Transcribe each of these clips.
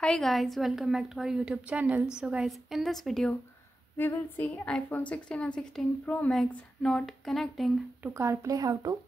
hi guys welcome back to our youtube channel. So guys in this video we will see iphone 16 and 16 pro max not connecting to carplay how to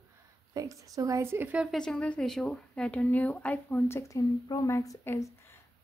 fix. So guys if you're facing this issue that your new iphone 16 pro max is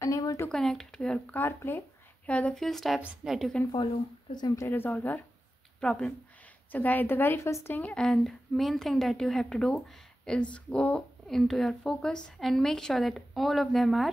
unable to connect to your carplay here are the few steps that you can follow to simply resolve your problem. So guys the very first thing and main thing that you have to do is go into your focus and make sure that all of them are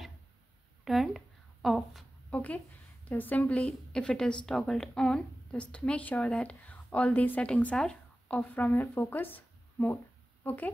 turned off. Okay? Just simply if it is toggled on just make sure that all these settings are off from your focus mode. Okay?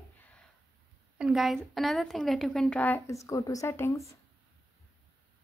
And guys another thing that you can try is go to settings.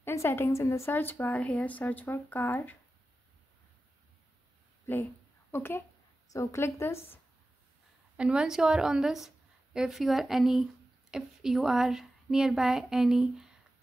In settings in the search bar here search for car play. Okay? So click this. And once you are on this if you are any if you are nearby any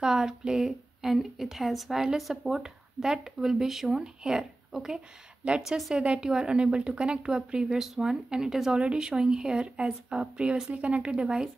car play and it has wireless support that will be shown here okay? Let's just say that you are unable to connect to a previous one and it is already showing here as a previously connected device.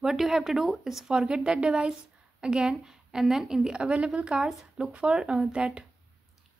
What you have to do is forget that device again and then in the available cars look for uh, that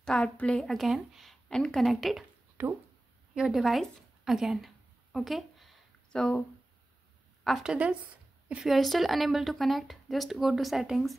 CarPlay again and connect it to your device again okay? So after this if you are still unable to connect just go to settings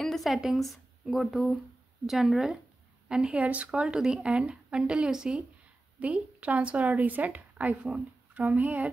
in the settings go to general and here scroll to the end until you see the transfer or reset iphone. From here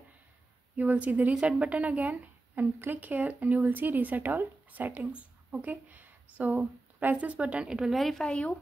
you will see the reset button again and click here and you will see reset all settings. Okay? So press this button it will verify you.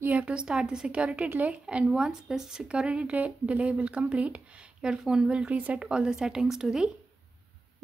You have to start the security delay and once this security delay, delay will complete your phone will reset all the settings to the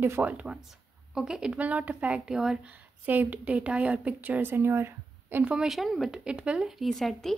default ones. Okay? It will not affect your saved data your pictures and your information but it will reset the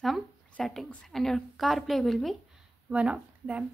some settings and your CarPlay will be one of them.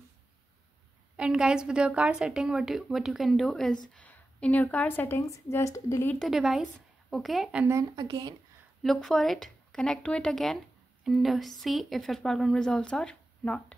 And guys with your car setting what you what you can do is in your car settings just delete the device okay? And then again look for it connect to it again and uh, see if your problem resolves or not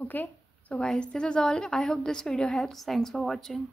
okay? So guys this is all. I hope this video helps. Thanks for watching